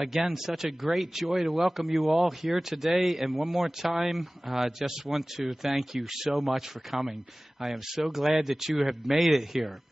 Again, such a great joy to welcome you all here today. And one more time, I uh, just want to thank you so much for coming. I am so glad that you have made it here.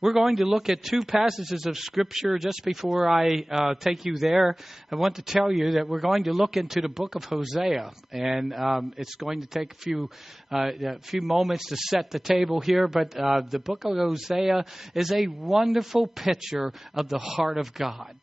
We're going to look at two passages of Scripture just before I uh, take you there. I want to tell you that we're going to look into the book of Hosea, and um, it's going to take a few uh, a few moments to set the table here. But uh, the book of Hosea is a wonderful picture of the heart of God.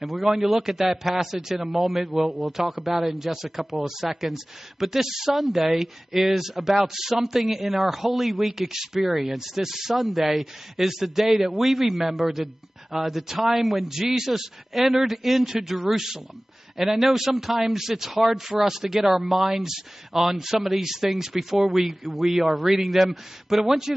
And we're going to look at that passage in a moment. We'll, we'll talk about it in just a couple of seconds. But this Sunday is about something in our Holy Week experience. This Sunday is the day that we remember the, uh, the time when Jesus entered into Jerusalem. And I know sometimes it's hard for us to get our minds on some of these things before we, we are reading them. But I want you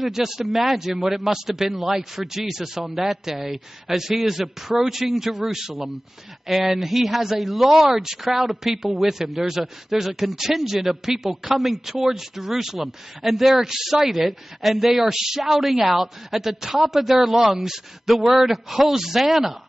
to just imagine what it must have been like for Jesus on that day as he is approaching Jerusalem and he has a large crowd of people with him. There's a, there's a contingent of people coming towards Jerusalem and they're excited and they are shouting out at the top of their lungs the word Hosanna.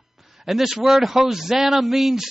And this word Hosanna means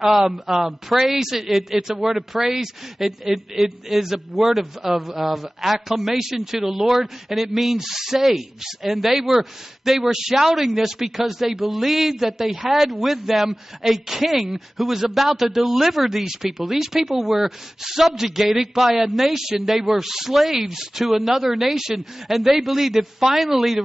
um, um, praise. It, it, it's a word of praise. It, it is a word of, of, of, acclamation to the Lord, and it means saves. And they were they were shouting this because they believed that they had with them a king who was about to deliver these people. These people were subjugated by a nation. They were slaves to another nation, and they believed that finally the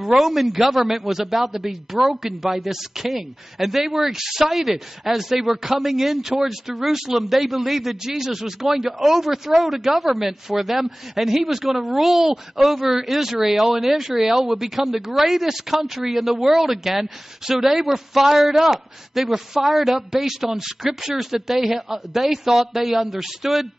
Roman government was about to be broken by this king. And they were excited as they were coming coming in towards Jerusalem, they believed that Jesus was going to overthrow the government for them and he was going to rule over Israel and Israel would become the greatest country in the world again. So they were fired up. They were fired up based on scriptures that they, uh, they thought they understood,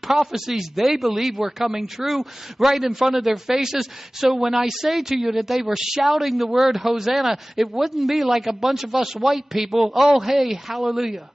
prophecies they believed were coming true right in front of their faces. So when I say to you that they were shouting the word Hosanna, it wouldn't be like a bunch of us white people, oh hey, hallelujah.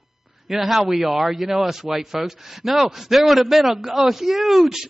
You know how we are, you know us white folks. No, there would have been a, a huge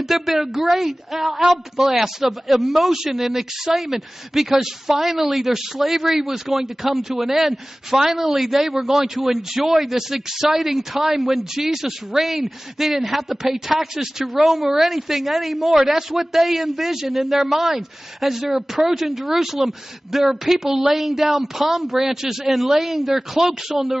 there'd been a great outblast of emotion and excitement because finally their slavery was going to come to an end. Finally, they were going to enjoy this exciting time when Jesus reigned. They didn't have to pay taxes to Rome or anything anymore. That's what they envisioned in their minds. As they're approaching Jerusalem, there are people laying down palm branches and laying their cloaks on the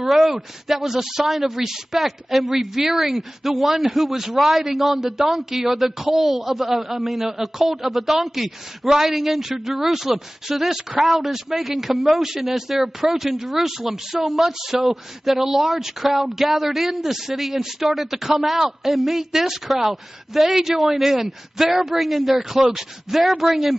road. That was a sign of respect and revering the one who was riding on the donkey or the coal of, I mean, a, a colt of a donkey riding into Jerusalem. So this crowd is making commotion as they're approaching Jerusalem, so much so that a large crowd gathered in the city and started to come out and meet this crowd. They join in. They're bringing their cloaks. They're bringing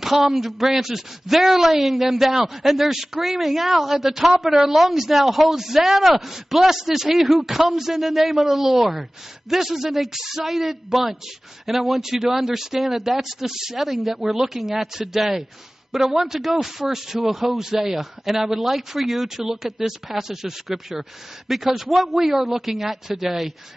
palm branches. They're laying them down and they're screaming out at the top of their lungs now, Hosanna! Blessed is he who comes in the name of the Lord. This is an excited bunch. And I want you to understand that that's the setting that we're looking at today. But I want to go first to Hosea, and I would like for you to look at this passage of Scripture because what we are looking at today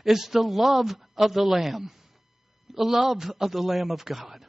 is the love of the Lamb. The love of the Lamb of God.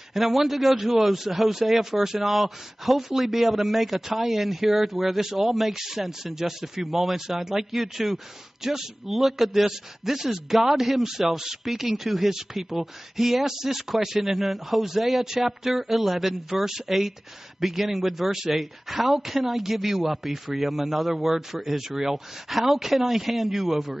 And I want to go to Hosea first, and I'll hopefully be able to make a tie in here where this all makes sense in just a few moments. I'd like you to just look at this. This is God Himself speaking to His people. He asks this question in Hosea chapter 11, verse 8, beginning with verse 8 How can I give you up, Ephraim? Another word for Israel. How can I hand you over,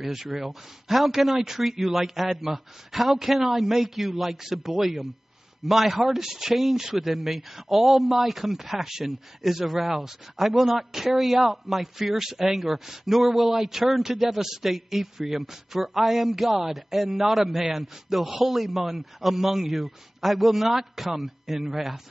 Israel? How can I treat you like Admah? How can I make you like Zeboim? My heart is changed within me. All my compassion is aroused. I will not carry out my fierce anger, nor will I turn to devastate Ephraim, for I am God and not a man, the Holy One among you. I will not come in wrath.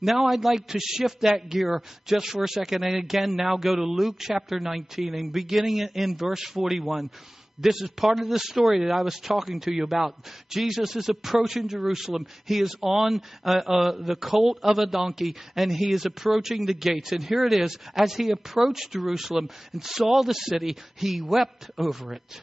Now I'd like to shift that gear just for a second and again now go to Luke chapter 19 and beginning in verse 41. This is part of the story that I was talking to you about. Jesus is approaching Jerusalem. He is on uh, uh, the colt of a donkey and he is approaching the gates. And here it is. As he approached Jerusalem and saw the city, he wept over it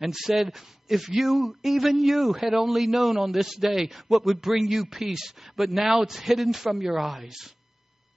and said, If you, even you, had only known on this day what would bring you peace, but now it's hidden from your eyes.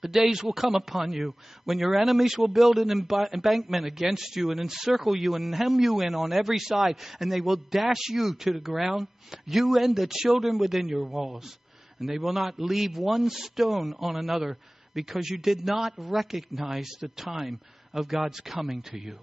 The days will come upon you when your enemies will build an embankment against you and encircle you and hem you in on every side, and they will dash you to the ground, you and the children within your walls. And they will not leave one stone on another because you did not recognize the time of God's coming to you.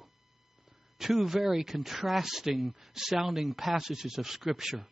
Two very contrasting sounding passages of Scripture,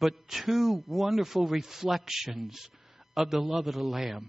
but two wonderful reflections of the love of the Lamb.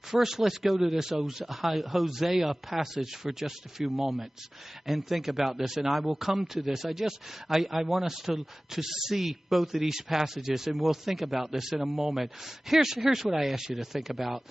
First, let's go to this Hosea passage for just a few moments and think about this. And I will come to this. I just I, I want us to to see both of these passages, and we'll think about this in a moment. Here's here's what I ask you to think about.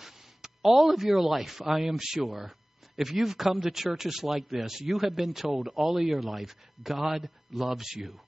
All of your life, I am sure, if you've come to churches like this, you have been told all of your life, God loves you.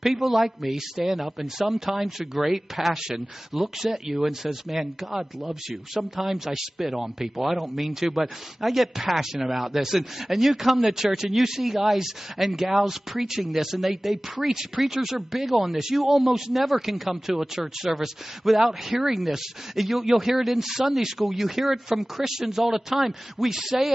People like me stand up and sometimes a great passion looks at you and says, Man, God loves you. Sometimes I spit on people. I don't mean to, but I get passionate about this. And, and you come to church and you see guys and gals preaching this and they, they preach. Preachers are big on this. You almost never can come to a church service without hearing this. You'll, you'll hear it in Sunday school. You hear it from Christians all the time. We say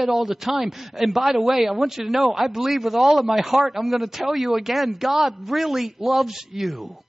it all the time. And by the way, I want you to know, I believe with all of my heart, I'm going to tell you again, God really loves you.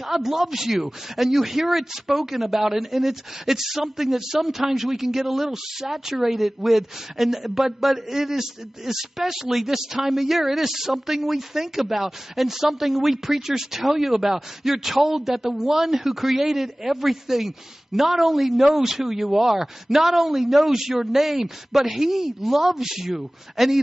God loves you. And you hear it spoken about and, and it's it's something that sometimes we can get a little saturated with. And but but it is especially this time of year, it is something we think about and something we preachers tell you about. You're told that the one who created everything not only knows who you are, not only knows your name, but he loves you. And he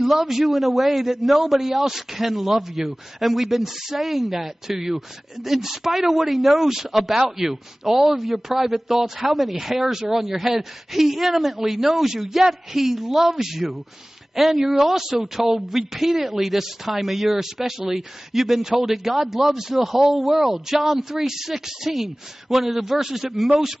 loves you in a way that nobody else can love you. And we've been saying that to you. In spite of what he knows about you, all of your private thoughts, how many hairs are on your head, he intimately knows you, yet he loves you. And you're also told repeatedly this time of year especially, you've been told that God loves the whole world. John 3:16, one of the verses that most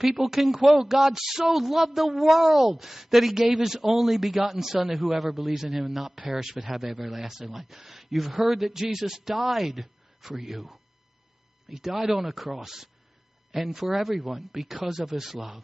people can quote. God so loved the world that he gave his only begotten son that whoever believes in him will not perish but have everlasting life. You've heard that Jesus died for you. He died on a cross and for everyone because of his love.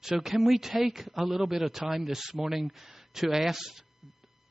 So, can we take a little bit of time this morning to ask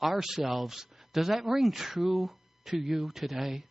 ourselves, does that ring true to you today?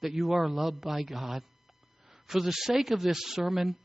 That you are loved by God? For the sake of this sermon,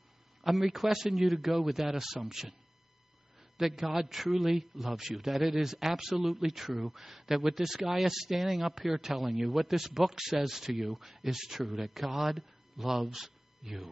I'm requesting you to go with that assumption that God truly loves you, that it is absolutely true, that what this guy is standing up here telling you, what this book says to you, is true, that God loves you.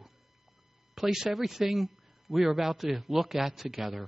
Place everything we are about to look at together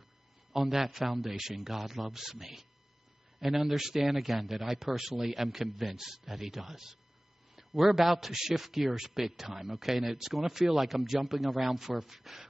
on that foundation. God loves me and understand again that I personally am convinced that He does. We're about to shift gears big time, okay? And it's going to feel like I'm jumping around for a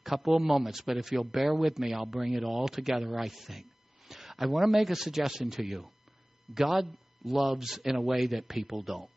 couple of moments, but if you'll bear with me, I'll bring it all together, I think. I want to make a suggestion to you. God loves in a way that people don't.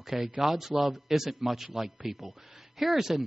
Okay? God's love isn't much like people. Here's a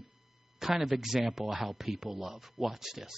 kind of example of how people love. Watch this.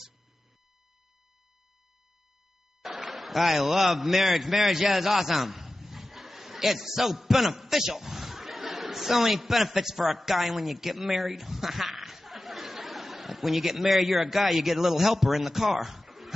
I love marriage. Marriage, yeah, is awesome. It's so beneficial. So many benefits for a guy when you get married. like when you get married, you're a guy, you get a little helper in the car.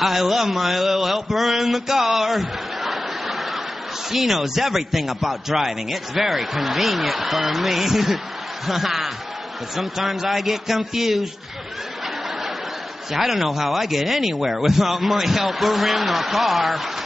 I love my little helper in the car. She knows everything about driving. It's very convenient for me. but sometimes I get confused. See, I don't know how I get anywhere without my helper in the car.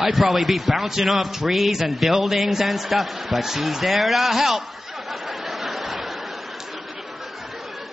I'd probably be bouncing off trees and buildings and stuff, but she's there to help.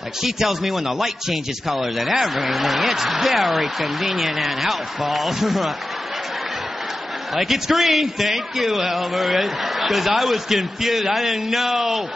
Like she tells me when the light changes colors and everything. It's very convenient and helpful. like it's green. Thank you, Albert. Because I was confused. I didn't know.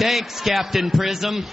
Thanks, Captain Prism.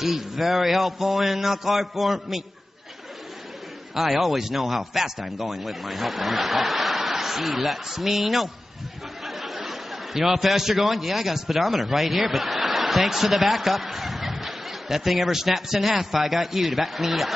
She's very helpful in the car for me. I always know how fast I'm going with my helper. She lets me know. You know how fast you're going? Yeah, I got a speedometer right here, but thanks for the backup. That thing ever snaps in half, I got you to back me up.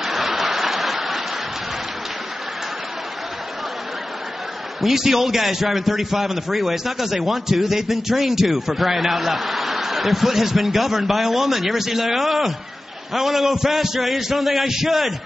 When you see old guys driving 35 on the freeway, it's not because they want to, they've been trained to, for crying out loud. Their foot has been governed by a woman. You ever see like, oh, I want to go faster, I just don't think I should.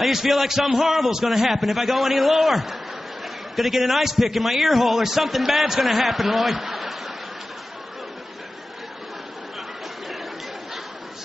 I just feel like something horrible is going to happen if I go any lower. Going to get an ice pick in my ear hole or something bad's going to happen, Lloyd.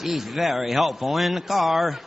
She's very helpful in the car.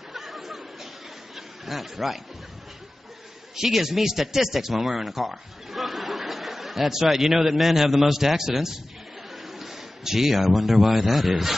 That's right. She gives me statistics when we're in the car. That's right. You know that men have the most accidents? Gee, I wonder why that is.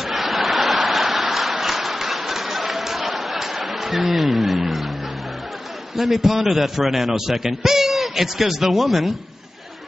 Hmm. Let me ponder that for a nanosecond. Bing! It's because the woman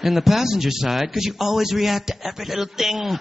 in the passenger side, because you always react to every little thing.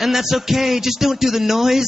And that's okay. Just don't do the noise.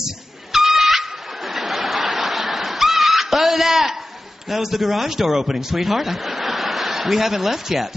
Was that? That was the garage door opening, sweetheart. I, we haven't left yet.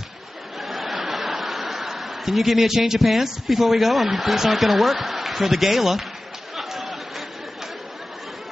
Can you give me a change of pants before we go? I'm, these aren't going to work for the gala.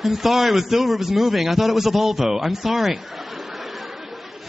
I'm sorry, it was silver, it was moving. I thought it was a Volvo. I'm sorry.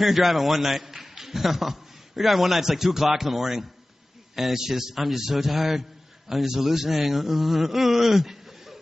We were driving one night. we were driving one night, it's like 2 o'clock in the morning. And it's just, I'm just so tired. I'm just hallucinating.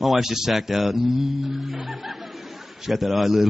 My wife's just sacked out. She got that eyelid.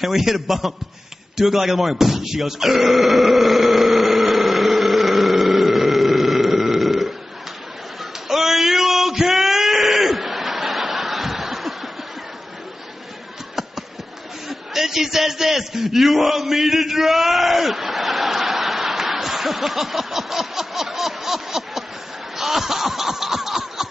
And we hit a bump. Two o'clock in the morning. She goes. Are you okay? then she says this. You want me to drive?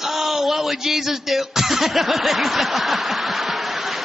oh, what would Jesus do?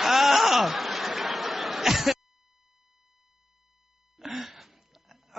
oh.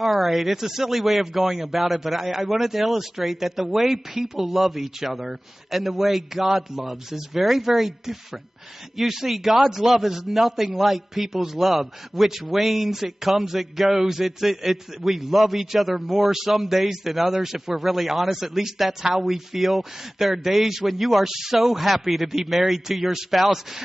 All right, it's a silly way of going about it, but I, I, wanted to illustrate that the way people love each other and the way God loves is very, very different. You see, God's love is nothing like people's love, which wanes, it comes, it goes. It's, it, it's, we love each other more some days than others, if we're really honest. At least that's how we feel. There are days when you are so happy to be married to your spouse,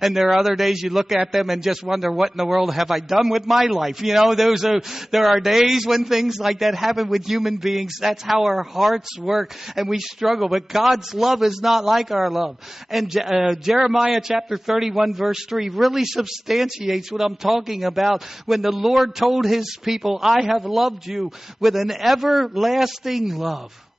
and there are other days you look at them and just wonder, what in the world have I done with my life? You know, those are, there are days when things like that happen with human beings. That's how our hearts work, and we struggle. But God's love is not like our love. And uh, Jeremiah chapter 31 verse 3 really substantiates what I'm talking about when the Lord told his people, I have loved you with an everlasting love.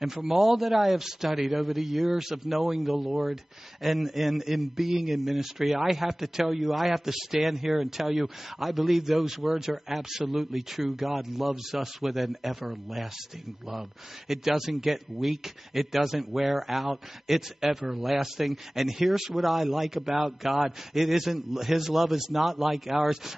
And from all that I have studied over the years of knowing the Lord and, in being in ministry, I have to tell you, I have to stand here and tell you, I believe those words are absolutely true. God loves us with an everlasting love. It doesn't get weak. It doesn't wear out. It's everlasting. And here's what I like about God. It isn't, His love is not like ours.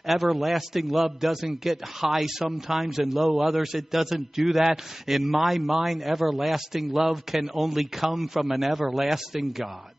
Everlasting love doesn't get high sometimes and low others. It doesn't do that. In my mind, everlasting everlasting love can only come from an everlasting God.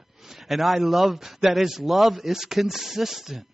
And I love that His love is consistent.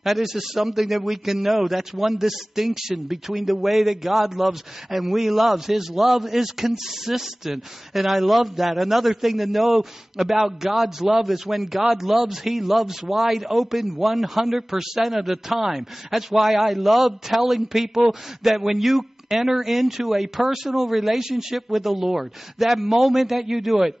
That is just something that we can know. That's one distinction between the way that God loves and we love. His love is consistent. And I love that. Another thing to know about God's love is when God loves, He loves wide open 100% of the time. That's why I love telling people that when you enter into a personal relationship with the Lord, that moment that you do it,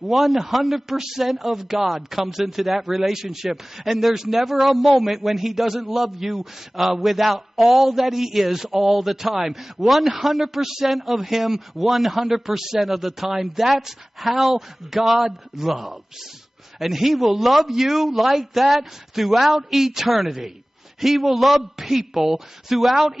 100% of God comes into that relationship. And there's never a moment when He doesn't love you uh, without all that He is all the time. 100% of Him, 100% of the time. That's how God loves. And He will love you like that throughout eternity. He will love people throughout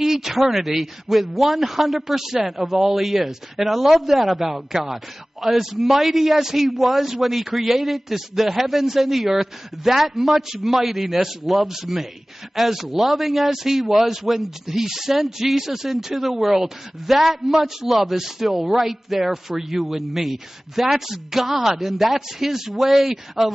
eternity with 100% of all He is. And I love that about God. As mighty as He was when He created this, the heavens and the earth, that much mightiness loves me. As loving as He was when He sent Jesus into the world, that much love is still right there for you and me. That's God and that's His way of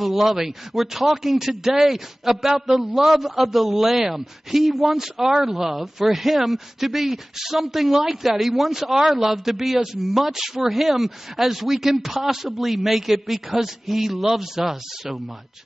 loving. We're talking today about the love of the Lamb. He wants our love for Him to be something like that. He wants our love to be as much for Him as we we can possibly make it because He loves us so much.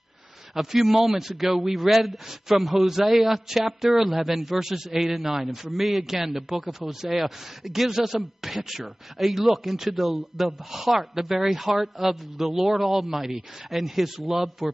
A few moments ago, we read from Hosea chapter 11, verses 8 and 9. And for me, again, the book of Hosea gives us a picture, a look into the, the heart, the very heart of the Lord Almighty and His love for,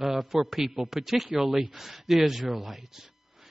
uh, for people, particularly the Israelites.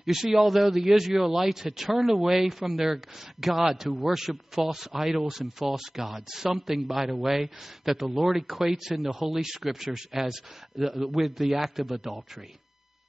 You see, although the Israelites had turned away from their God to worship false idols and false gods, something, by the way, that the Lord equates in the Holy Scriptures as the, with the act of adultery.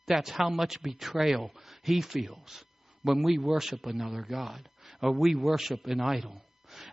That's how much betrayal he feels when we worship another God or we worship an idol.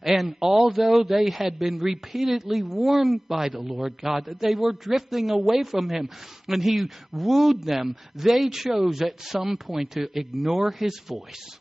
And although they had been repeatedly warned by the Lord God that they were drifting away from Him and He wooed them, they chose at some point to ignore His voice.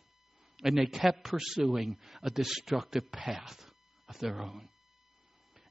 And they kept pursuing a destructive path of their own.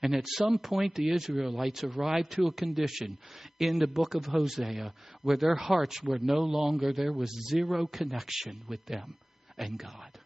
And at some point, the Israelites arrived to a condition in the book of Hosea where their hearts were no longer, there was zero connection with them and God.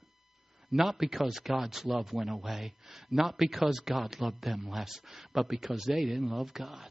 Not because God's love went away, not because God loved them less, but because they didn't love God.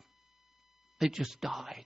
They just died.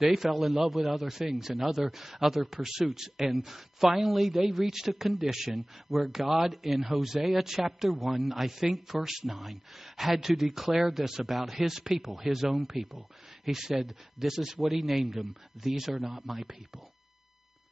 They fell in love with other things and other other pursuits. And finally they reached a condition where God in Hosea chapter 1, I think verse 9, had to declare this about his people, his own people. He said, This is what he named them. These are not my people.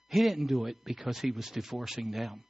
He didn't do it because he was divorcing them.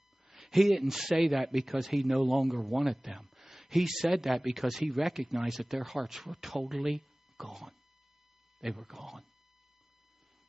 He didn't say that because he no longer wanted them. He said that because he recognized that their hearts were totally gone. They were gone.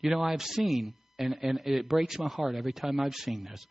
You know, I've seen, and, and it breaks my heart every time I've seen this.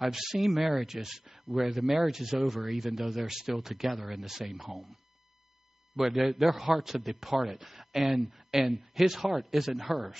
I've seen marriages where the marriage is over even though they're still together in the same home. Where their, their hearts have departed. And, and his heart isn't hers.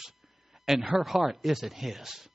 And her heart isn't his.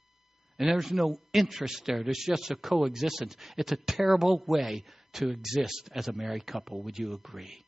And there's no interest there. There's just a coexistence. It's a terrible way to exist as a married couple. Would you agree?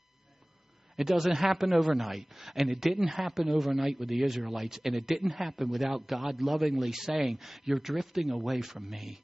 It doesn't happen overnight. And it didn't happen overnight with the Israelites. And it didn't happen without God lovingly saying, You're drifting away from me,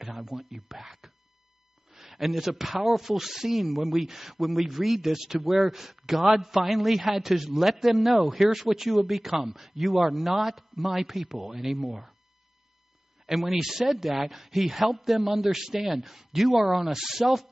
and I want you back. And it's a powerful scene when we when we read this to where God finally had to let them know, here's what you have become. You are not my people anymore. And when he said that, he helped them understand you are on a self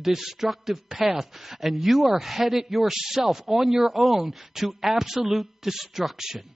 destructive path and you are headed yourself on your own to absolute destruction.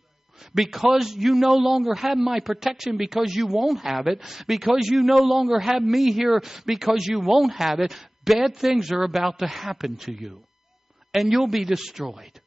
Because you no longer have my protection, because you won't have it, because you no longer have me here, because you won't have it, bad things are about to happen to you. And you'll be destroyed.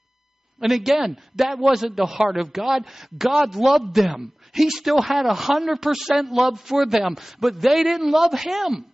And again, that wasn't the heart of God. God loved them. He still had a hundred percent love for them, but they didn't love him.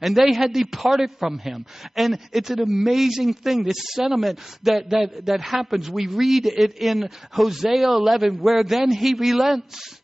And they had departed from him. And it's an amazing thing, this sentiment that, that, that happens. We read it in Hosea 11, where then he relents.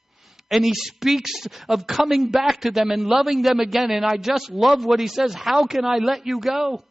And he speaks of coming back to them and loving them again. And I just love what he says. How can I let you go?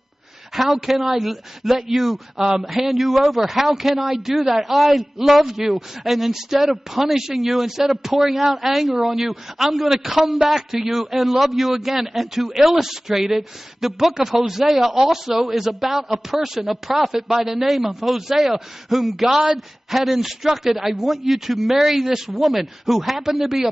How can I let you um, hand you over? How can I do that? I love you. And instead of punishing you, instead of pouring out anger on you, I'm going to come back to you and love you again. And to illustrate it, the book of Hosea also is about a person, a prophet by the name of Hosea, whom God had instructed, I want you to marry this woman who happened to be a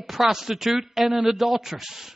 prostitute and an adulteress.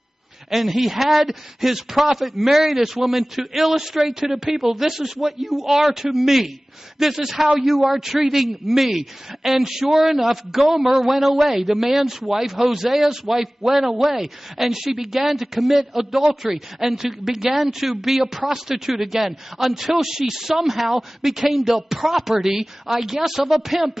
And he had his prophet marry this woman to illustrate to the people, this is what you are to me. This is how you are treating me. And sure enough, Gomer went away. The man's wife, Hosea's wife, went away. And she began to commit adultery and to began to be a prostitute again until she somehow became the property, I guess, of a pimp.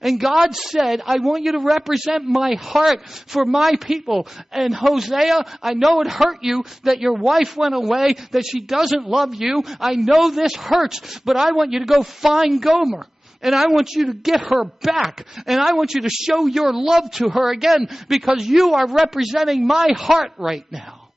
And God said, I want you to represent my heart for my people. And Hosea, I know it hurt you that your wife went away, that she doesn't love you. I know this hurts, but I want you to go find Gomer. And I want you to get her back. And I want you to show your love to her again because you are representing my heart right now.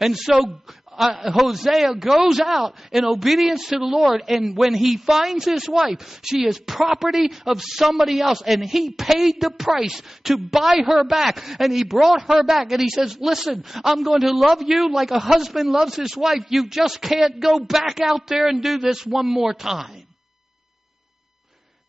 And so uh, Hosea goes out in obedience to the Lord, and when he finds his wife, she is property of somebody else, and he paid the price to buy her back, and he brought her back, and he says, listen, I'm going to love you like a husband loves his wife. You just can't go back out there and do this one more time.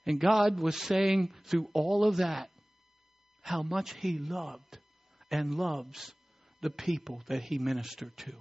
And God was saying through all of that how much he loved and loves the people that he ministered to.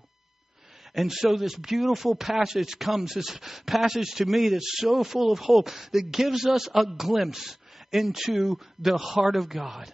And so this beautiful passage comes, this passage to me that's so full of hope that gives us a glimpse into the heart of God.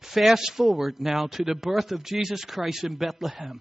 Fast forward now to the birth of Jesus Christ in Bethlehem.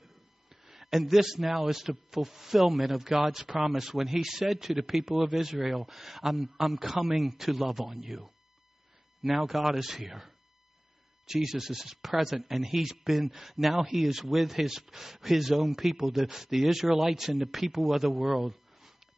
And this now is the fulfillment of God's promise when He said to the people of Israel, I'm, I'm coming to love on you. Now God is here. Jesus is present and he's been now he is with his his own people the, the Israelites and the people of the world.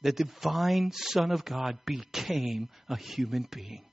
The divine son of God became a human being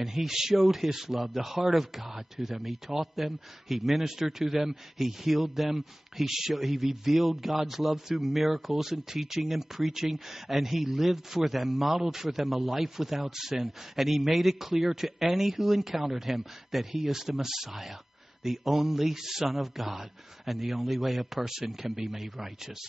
and he showed his love, the heart of God to them. He taught them, he ministered to them, he healed them, he, he revealed God's love through miracles and teaching and preaching, and he lived for them, modeled for them a life without sin. And he made it clear to any who encountered him that he is the Messiah, the only Son of God, and the only way a person can be made righteous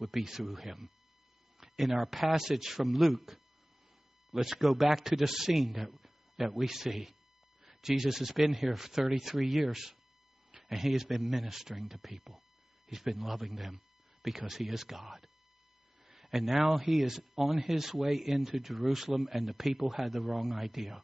would be through him. In our passage from Luke, let's go back to the scene that that we see. Jesus has been here for 33 years, and he has been ministering to people. He's been loving them because he is God. And now he is on his way into Jerusalem, and the people had the wrong idea,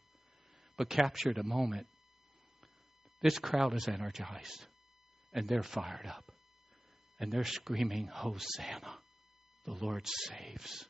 but captured a moment. This crowd is energized, and they're fired up, and they're screaming, Hosanna! The Lord saves.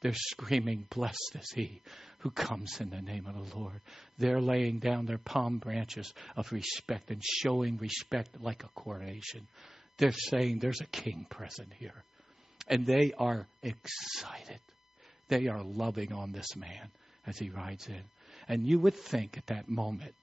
They're screaming, Blessed is he who comes in the name of the Lord. They're laying down their palm branches of respect and showing respect like a coronation. They're saying there's a king present here. And they are excited. They are loving on this man as he rides in. And you would think at that moment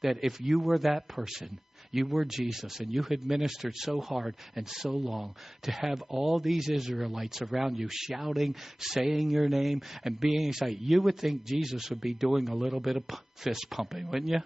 that if you were that person, you were Jesus, and you had ministered so hard and so long to have all these Israelites around you shouting, saying your name, and being excited, you would think Jesus would be doing a little bit of fist pumping, wouldn't you?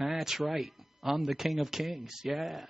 That's right. I'm the King of Kings. Yeah.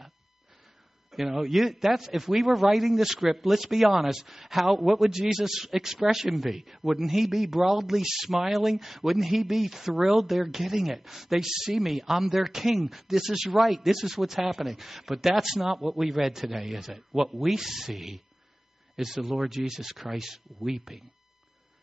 You know, you, that's if we were writing the script. Let's be honest. How what would Jesus' expression be? Wouldn't he be broadly smiling? Wouldn't he be thrilled? They're getting it. They see me. I'm their king. This is right. This is what's happening. But that's not what we read today, is it? What we see is the Lord Jesus Christ weeping,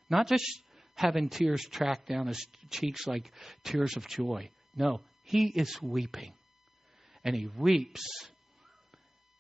not just having tears track down his cheeks like tears of joy. No, he is weeping, and he weeps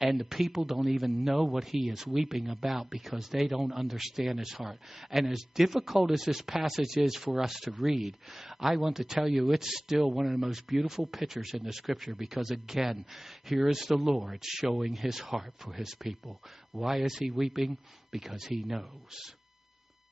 and the people don't even know what he is weeping about because they don't understand his heart. And as difficult as this passage is for us to read, I want to tell you it's still one of the most beautiful pictures in the scripture because, again, here is the Lord showing his heart for his people. Why is he weeping? Because he knows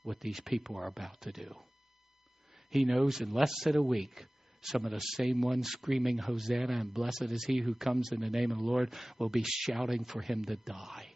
what these people are about to do. He knows in less than a week some of the same ones screaming, Hosanna, and blessed is he who comes in the name of the Lord, will be shouting for him to die.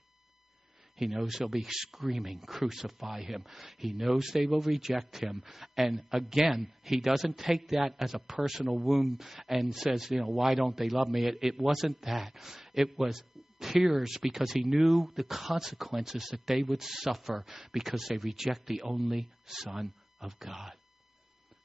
He knows they'll be screaming, crucify him. He knows they will reject him. And again, he doesn't take that as a personal wound and says, you know, why don't they love me? It, it wasn't that. It was tears because he knew the consequences that they would suffer because they reject the only Son of God.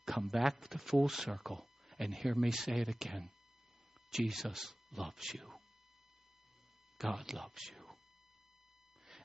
Come back to full circle. And hear me say it again Jesus loves you. God loves you.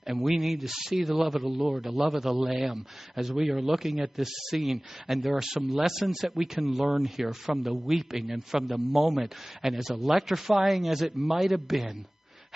And we need to see the love of the Lord, the love of the Lamb, as we are looking at this scene. And there are some lessons that we can learn here from the weeping and from the moment. And as electrifying as it might have been,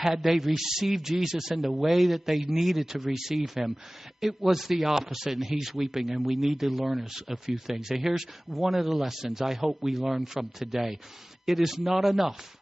had they received Jesus in the way that they needed to receive him, it was the opposite, and he's weeping, and we need to learn a, few things. And here's one of the lessons I hope we learn from today it is not enough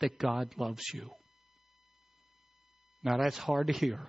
that God loves you. Now, that's hard to hear.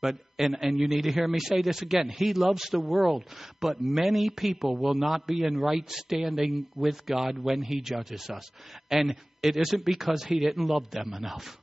But and, and you need to hear me say this again. He loves the world, but many people will not be in right standing with God when he judges us. And it isn't because he didn't love them enough.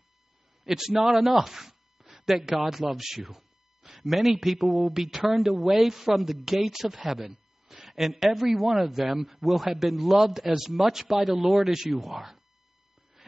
It's not enough that God loves you. Many people will be turned away from the gates of heaven, and every one of them will have been loved as much by the Lord as you are.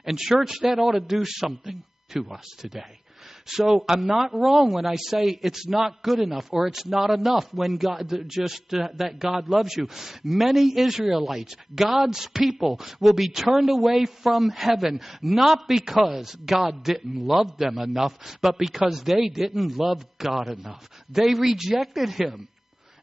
And, church, that ought to do something to us today. So I'm not wrong when I say it's not good enough or it's not enough when God just uh, that God loves you. Many Israelites, God's people will be turned away from heaven not because God didn't love them enough, but because they didn't love God enough. They rejected him.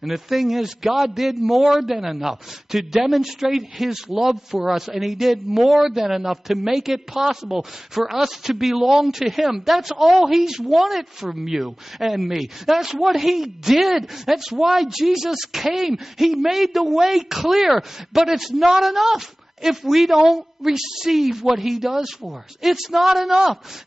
And the thing is, God did more than enough to demonstrate His love for us, and He did more than enough to make it possible for us to belong to Him. That's all He's wanted from you and me. That's what He did. That's why Jesus came. He made the way clear, but it's not enough if we don't receive what He does for us. It's not enough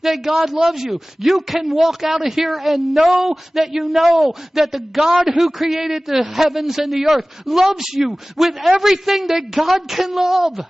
that God loves you. You can walk out of here and know that you know that the God who created the heavens and the earth loves you with everything that God can love.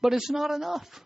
But it's not enough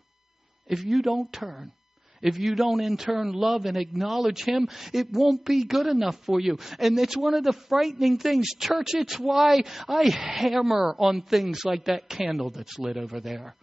if you don't turn. If you don't in turn love and acknowledge Him, it won't be good enough for you. And it's one of the frightening things. Church, it's why I hammer on things like that candle that's lit over there.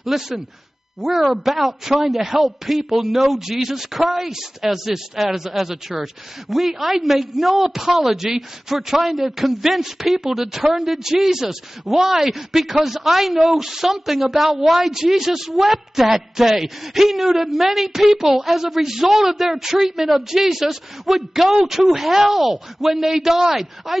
Listen, we're about trying to help people know Jesus Christ as this as, as a church. We I make no apology for trying to convince people to turn to Jesus. Why? Because I know something about why Jesus wept that day. He knew that many people as a result of their treatment of Jesus would go to hell when they died. I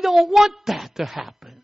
don't want that to happen.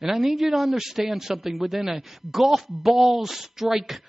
And I need you to understand something within a golf ball strike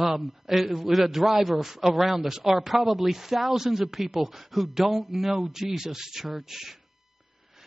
um, eh, with a driver around us are probably thousands of people who don't know Jesus, church.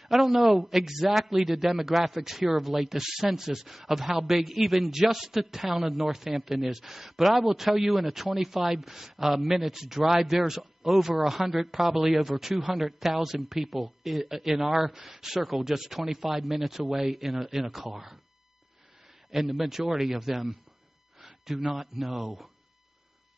I don't know exactly the demographics here of late, the census of how big even just the town of Northampton is. But I will tell you in a 25 uh, minutes drive, there's over 100, probably over 200,000 people in, in our circle just 25 minutes away in a, in a car. And the majority of them do not know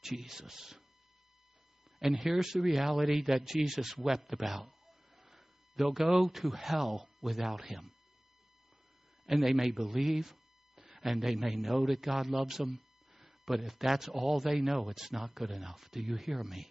Jesus. And here's the reality that Jesus wept about they'll go to hell without him. And they may believe and they may know that God loves them, but if that's all they know, it's not good enough. Do you hear me?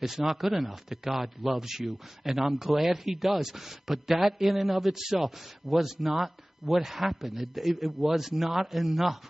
It's not good enough that God loves you, and I'm glad He does. But that, in and of itself, was not what happened. It, it, it was not enough.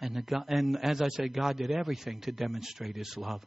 And, God, and as I said, God did everything to demonstrate His love.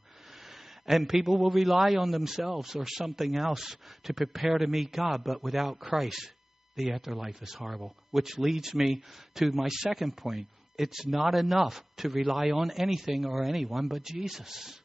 And people will rely on themselves or something else to prepare to meet God, but without Christ, the afterlife is horrible. Which leads me to my second point. It's not enough to rely on anything or anyone but Jesus.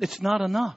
It's not enough.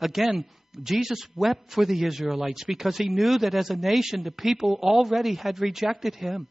Again, Jesus wept for the Israelites because he knew that as a nation, the people already had rejected him.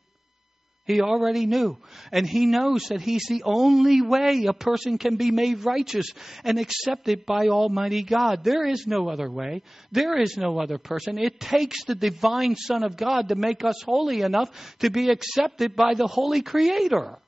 He already knew. And he knows that he's the only way a person can be made righteous and accepted by Almighty God. There is no other way. There is no other person. It takes the divine Son of God to make us holy enough to be accepted by the Holy Creator.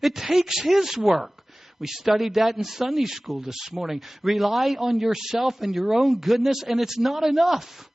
It takes His work. We studied that in Sunday school this morning. Rely on yourself and your own goodness, and it's not enough.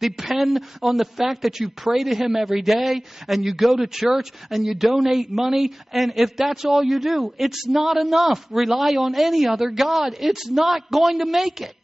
Depend on the fact that you pray to Him every day and you go to church and you donate money. And if that's all you do, it's not enough. Rely on any other God. It's not going to make it.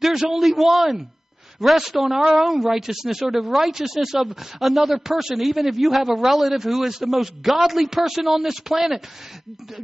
There's only one. Rest on our own righteousness or the righteousness of another person, even if you have a relative who is the most godly person on this planet.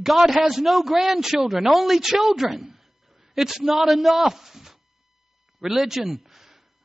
God has no grandchildren, only children. It's not enough. Religion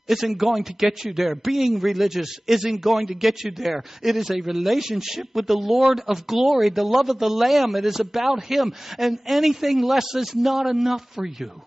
isn't going to get you there. Being religious isn't going to get you there. It is a relationship with the Lord of glory, the love of the Lamb. It is about Him. And anything less is not enough for you.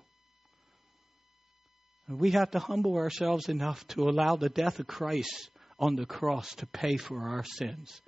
We have to humble ourselves enough to allow the death of Christ on the cross to pay for our sins.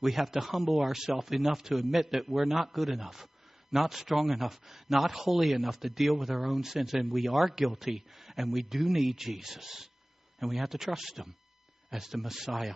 We have to humble ourselves enough to admit that we're not good enough not strong enough, not holy enough to deal with our own sins. And we are guilty, and we do need Jesus. And we have to trust Him as the Messiah.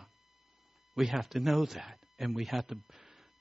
We have to know that, and we have to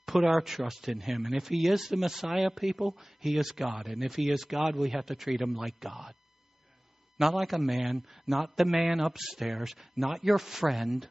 put our trust in Him. And if He is the Messiah, people, He is God. And if He is God, we have to treat Him like God. Not like a man, not the man upstairs, not your friend.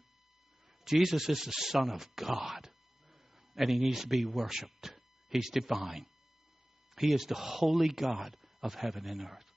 Jesus is the Son of God, and he needs to be worshiped. He's divine. He is the holy God of heaven and earth.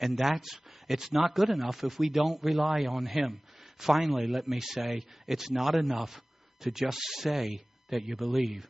And that's it's not good enough if we don't rely on him. Finally, let me say, it's not enough to just say that you believe.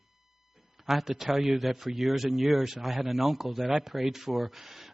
I have to tell you that for years and years, I had an uncle that I prayed for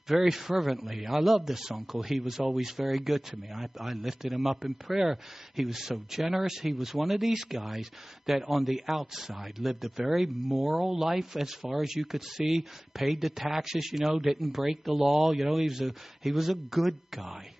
very fervently. I loved this uncle. He was always very good to me. I, I lifted him up in prayer. He was so generous. He was one of these guys that on the outside lived a very moral life as far as you could see, paid the taxes, you know, didn't break the law. You know, he was a, he was a good guy.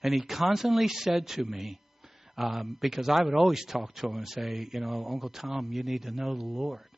And he constantly said to me, um, because I would always talk to him and say, you know, Uncle Tom, you need to know the Lord.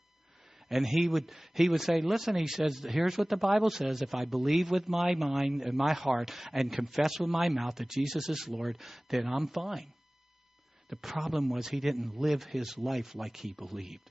And he would he would say, listen, he says, here's what the Bible says: if I believe with my mind and my heart and confess with my mouth that Jesus is Lord, then I'm fine. The problem was he didn't live his life like he believed.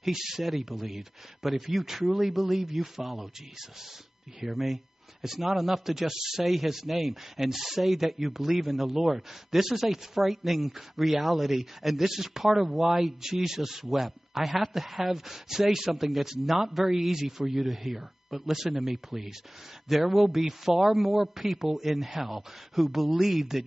He said he believed, but if you truly believe, you follow Jesus. Do you hear me? It's not enough to just say his name and say that you believe in the Lord. This is a frightening reality, and this is part of why Jesus wept. I have to have say something that's not very easy for you to hear. But listen to me, please. There will be far more people in hell who believe that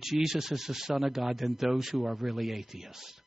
Jesus is the Son of God than those who are really atheists.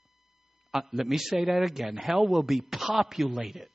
Uh, let me say that again. Hell will be populated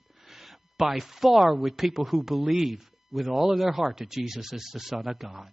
by far with people who believe with all of their heart that Jesus is the Son of God.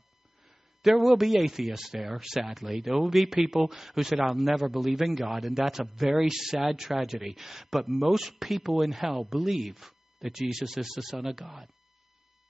There will be atheists there, sadly. There will be people who said, I'll never believe in God, and that's a very sad tragedy. But most people in hell believe that Jesus is the Son of God.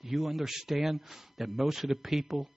Do you understand that most of the people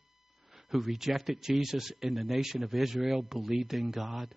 who rejected Jesus in the nation of Israel believed in God?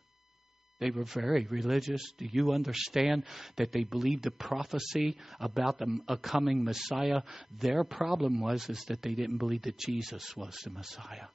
They were very religious. Do you understand that they believed the prophecy about the, a coming Messiah? Their problem was is that they didn't believe that Jesus was the Messiah.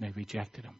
They rejected him.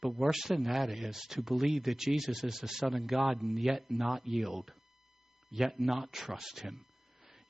But worse than that is to believe that Jesus is the Son of God and yet not yield, yet not trust him,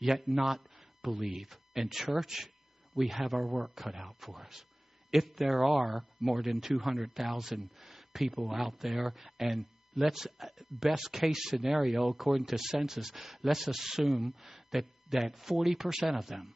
yet not believe. And church, we have our work cut out for us. If there are more than 200,000 people out there and let's best case scenario according to census let's assume that that 40% of them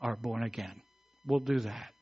are born again. We'll do that.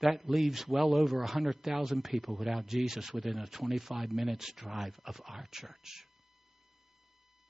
That leaves well over 100,000 people without Jesus within a 25 minutes drive of our church.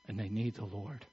And they need the Lord.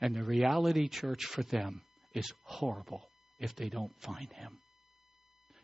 And the reality church for them is horrible if they don't find him.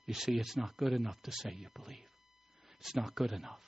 You see it's not good enough to say you believe. It's not good enough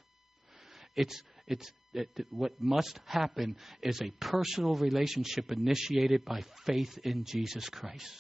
it's, it's, it, what must happen is a personal relationship initiated by faith in Jesus Christ.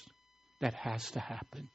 That has to happen.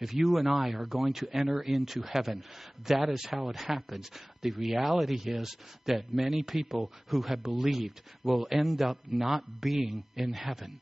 If you and I are going to enter into heaven, that is how it happens. The reality is that many people who have believed will end up not being in heaven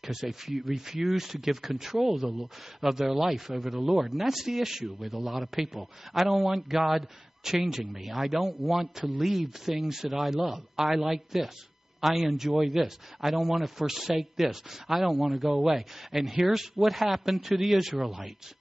because they refuse to give control of their life over the Lord. And that's the issue with a lot of people. I don't want God changing me. I don't want to leave things that I love. I like this. I enjoy this. I don't want to forsake this. I don't want to go away. And here's what happened to the Israelites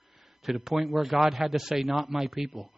to the point where God had to say, Not my people.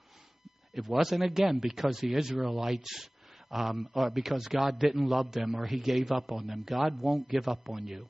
It wasn't again because the Israelites, um, or because God didn't love them or He gave up on them. God won't give up on you.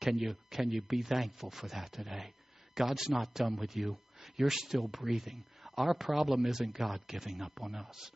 Can you, can you be thankful for that today? God's not done with you. You're still breathing. Our problem isn't God giving up on us.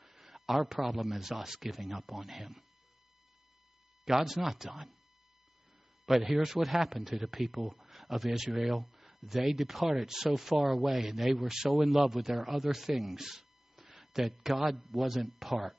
Our problem is us giving up on Him. God's not done. But here's what happened to the people of Israel they departed so far away and they were so in love with their other things that God wasn't part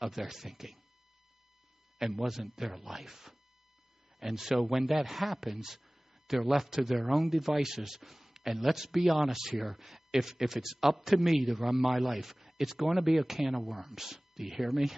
of their thinking and wasn't their life. And so when that happens, they're left to their own devices. And let's be honest here if, if it's up to me to run my life, it's going to be a can of worms. Do you hear me?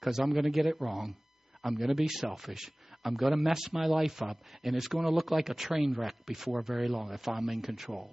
Because I'm going to get it wrong. I'm going to be selfish. I'm going to mess my life up, and it's going to look like a train wreck before very long if I'm in control.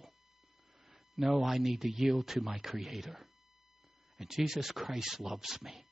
No, I need to yield to my Creator. And Jesus Christ loves me.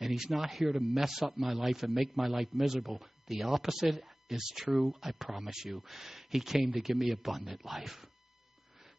And He's not here to mess up my life and make my life miserable. The opposite is true, I promise you. He came to give me abundant life.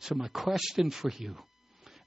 So, my question for you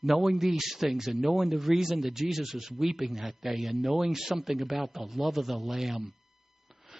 knowing these things and knowing the reason that Jesus was weeping that day and knowing something about the love of the Lamb,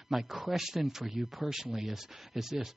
my question for you personally is, is this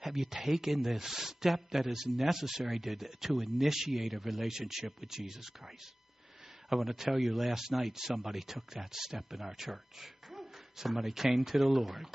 Have you taken the step that is necessary to, to initiate a relationship with Jesus Christ? I want to tell you last night somebody took that step in our church. Somebody came to the Lord.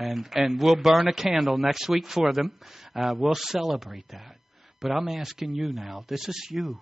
And, and we'll burn a candle next week for them. Uh, we'll celebrate that. But I'm asking you now, this is you.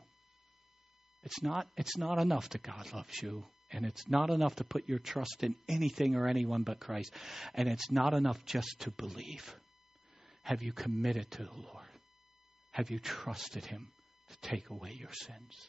It's not, it's not enough that God loves you. And it's not enough to put your trust in anything or anyone but Christ. And it's not enough just to believe. Have you committed to the Lord? Have you trusted Him to take away your sins?